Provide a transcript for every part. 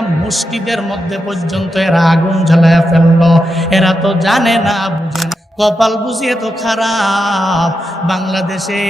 মুষ্টিদের মধ্যে পর্যন্ত এরা আগুন জ্বালায় ফেলল। এরা তো জানে না বুঝে না। কপাল বুঝিয়ে তো খারাপ। বাংলাদেশে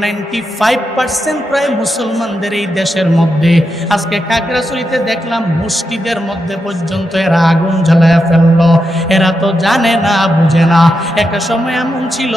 নাইনটি ফাইভ পার্সেন্ট প্রায় মুসলমানদের এই দেশের মধ্যে। আজকে কাকড়াছড়িতে দেখলাম মুষ্টিদের মধ্যে পর্যন্ত এরা আগুন জ্বালায় ফেলল। এরা তো জানে না, বুঝে না। একটা সময় এমন ছিল,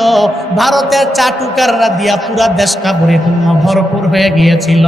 ভারতের চাটুকাররা দিয়া পুরা দেশটা পরিপূর্ণ ভরপুর হয়ে গিয়েছিল।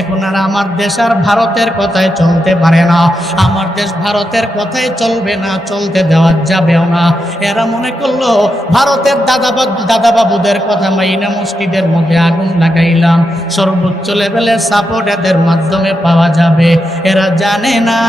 এখন আর আমার দেশ আর ভারতের কথায় চলতে পারে না। আমার দেশ ভারতের কথায় চলবে না, চলতে দেওয়া যাবেও না। এরা মনে করল ভারতের দাদা দাদা বাবুদের কথা মাইনা মসজিদের মধ্যে আগুন লাগাইলাম। সর্বোচ্চ লেভেলের সাপোর্ট এদের মাধ্যমে পাওয়া যাবে। এরা জানে না,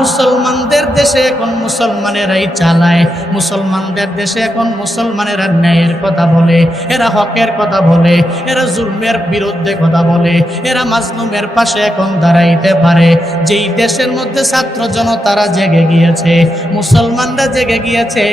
মুসলমানদের দেশে এখন মুসলমানেরাই চালায়। মুসলমানদের দেশে এখন মুসলমানেরা ন্যায়ের কথা বলে, এরা হকের কথা বলে, এরা জুলমের বিরুদ্ধে কথা বলে, এরা মাজলুমের পাশে এখন দাঁড়াইতে পারে। যেই দেশের মধ্যে ছাত্র জনতারা জেগে গিয়েছে, মুসলমানরা জেগে গিয়েছে,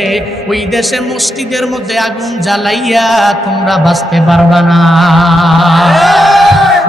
ওই দেশে মসজিদের মধ্যে আগুন জ্বালাইয়া তোমরা বাঁচতে পারবা না।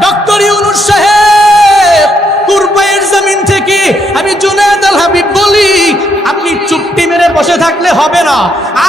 ডক্টর ইউনুস সাহেব, কুরবাইয়ের জমিন থেকে আমি জুনায়দ আল হাবিব বলি, আপনি চুপটি মেরে বসে থাকলে হবে না।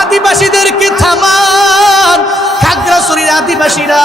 আদিবাসীদেরকে থামান। খাগড়াছড়ির আদিবাসীরা,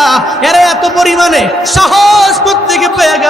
এরা এত পরিমাণে সাহস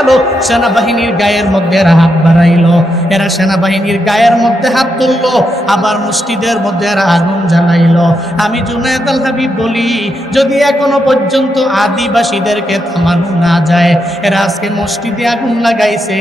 গেল সেনাবাহিনীর গায়ের মধ্যে এরা হাত বাড়াইলো। এরা সেনাবাহিনীর গায়ের মধ্যে হাত তুললো, আবার মসজিদের মধ্যে এরা আগুন জ্বালাইলো। আমি জুনায়দ আল হাবিব বলি, যদি এখনও পর্যন্ত আদিবাসীদেরকে থামানো না যায়, এরা আজকে মসজিদে আগুন লাগাইছে।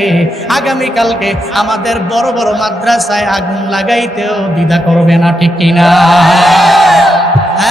আগামীকালকে আমাদের বড় বড় মাদ্রাসায় আগুন লাগাইতেও দ্বিধা করবে না, ঠিক কিনা?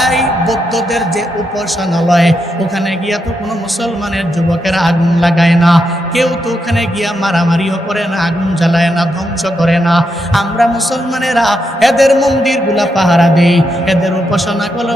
এই বৌদ্ধদের যে উপাসনালয়, ওখানে গিয়া তো কোনো মুসলমানের যুবকেরা আগুন লাগায় না। কেউ তো ওখানে গিয়া মারামারিও করে না, আগুন জ্বালায় না, ধ্বংস করে না। আমরা মুসলমানেরা এদের মন্দিরগুলা পাহারা দেই, এদের উপাসনাগুলো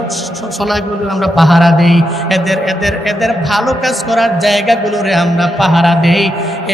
সলাগুলো আমরা পাহারা দেই, এদের এদের এদের ভালো কাজ করার জায়গাগুলোরে আমরা পাহারা দেই।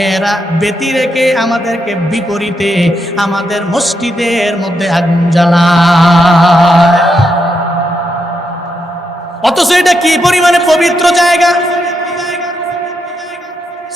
এরা ব্যতি রেখে আমাদেরকে বিপরীতে আমাদের মসজিদের মধ্যে আগুন জ্বালায়। অথচ এটা কি পরিমাণে পবিত্র জায়গা?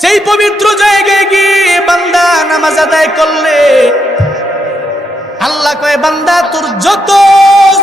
সেই পবিত্র জায়গায় গিয়ে বান্দা নামাজ আদায় করলে আল্লাহ কয়, বান্দা, তোর যত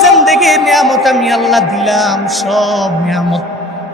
জিন্দগি নিয়ামত আমি আল্লাহ দিলাম, সব নিয়ামত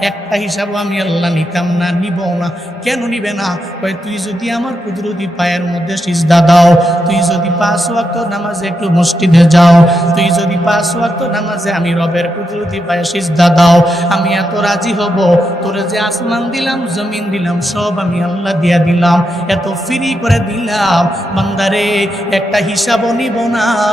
একটা হিসাবও আমি আল্লাহ নিতাম না নিব না। কেন নিবে না? কয়, তুই যদি আমার কুদরতি পায়ের মধ্যে সিজদা দাও, তুই যদি পাঁচ ওয়াক্ত নামাজে একটু মসজিদে যাও, তুই যদি পাঁচ ওয়াক্ত নামাজে আমি রবের কুদরতি পায়ে সিজদা দাও, আমি এত রাজি হব। তোরে যে আসমান দিলাম, জমিন দিলাম, সব আমি আল্লাহ দিয়া দিলাম। এত ফ্রি করে দিলাম। বান্দারে, একটা হিসাবও নিব না।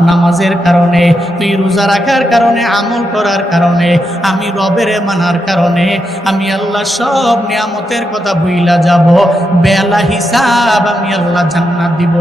নামাজের কারণে, তুই রোজা রাখার কারণে, আমল করার কারণে, আমি রবের মানার কারণে আমি আল্লাহ সব নিয়ামতের কথা ভুইলা যাব। বেলা হিসাব আমি আল্লাহ জান্নাত দিব।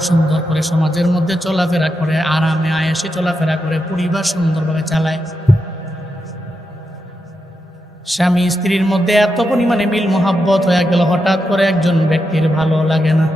সুন্দর করে সমাজের মধ্যে চলাফেরা করে, আরামে আয়েসে চলাফেরা করে, পরিবার সুন্দরভাবে চালায়। স্বামী স্ত্রীর মধ্যে এত পরিমাণে মিল মোহাব্বত হয়ে গেল, হঠাৎ করে একজন ব্যক্তির ভালো লাগে না।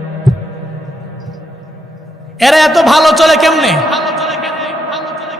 এরা এত ভালো চলে কেমনে?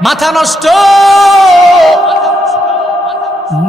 মাথা নষ্ট!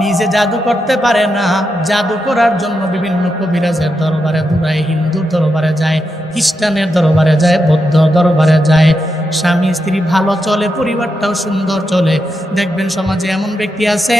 নিজে জাদু করতে পারে না। জাদু করার জন্য বিভিন্ন কবিরাজের দরবারে দৌড়ায় হিন্দুর দরবারে যায়, খ্রিস্টানের দরবারে যায়, বৌদ্ধ দরবারে যায়। স্বামী, স্ত্রী ভালো চলে, পরিবারটাও সুন্দর চলে। দেখবেন সমাজে এমন ব্যক্তি আছে,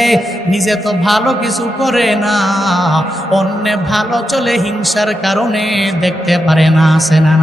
নিজে তো ভালো কিছু করে না, অন্য ভালো চলে হিংসার কারণে দেখতে পারে না আছে না।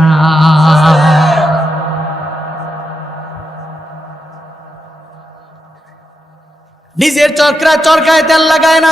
নিজের চরকা চরকায় তেল লাগায় না।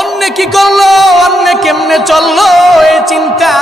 অন্য কি করল, অন্য কেমনে চলল, এই চিন্তা।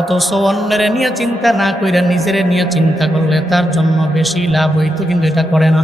অথচ অন্যের নিয়ে চিন্তা না কইরা নিজের নিয়ে চিন্তা করলে তার জন্য বেশি লাভ হইতো, কিন্তু এটা করে না।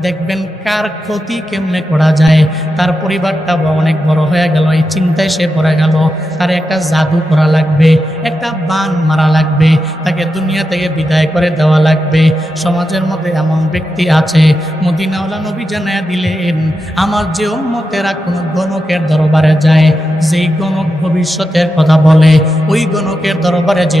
দেখবেন কার ক্ষতি কেমনে করা যায়। তার পরিবারটা অনেক বড় হয়ে গেল, এই চিন্তায় সে পড়ে গেল। তার একটা জাদু করা লাগবে, একটা বান মারা লাগবে, তাকে দুনিয়া থেকে বিদায় করে দেওয়া লাগবে। সমাজের মধ্যে এমন ব্যক্তি আছে, মদিনাওয়ালা নবী জানায় দিলেন, আমার যে উম্মতেরা কোনো গণকের দরবারে যায়, যেই গণক ভবিষ্যতের কথা বলে, ওই গণকের দরবারে যে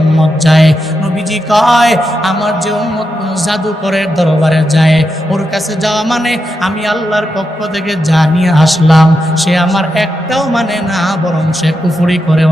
উম্মত যায়। নবীজি কয়, আমার যে উম্মত কোনো জাদুকরের দরবারে যায়, ওর কাছে যাওয়া মানে আমি আল্লাহর পক্ষ থেকে জানিয়ে আসলাম, সে আমার একটাও মানে না, বরং সে কুফুরি করে